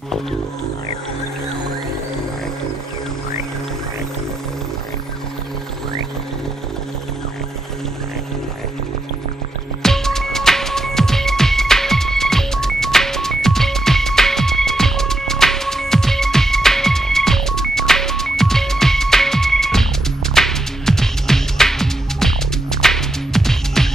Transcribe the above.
Mm-hmm.